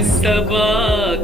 सबा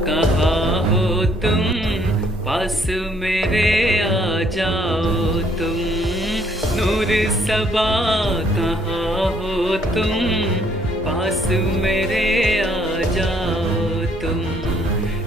कहा हो तुम? पास मेरे आ जाओ तुम। नूर सबा कहा हो तुम? पास मेरे आ जाओ तुम।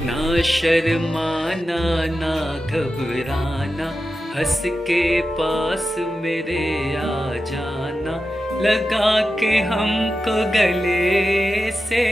ना शर्माना, ना घबराना, हंस के पास मेरे आ जाना। लगा के हमको गले से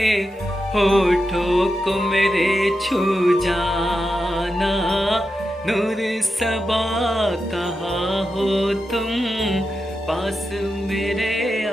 होठों को मेरे छू जाना। नूर सबा कहा हो तुम? पास मेरे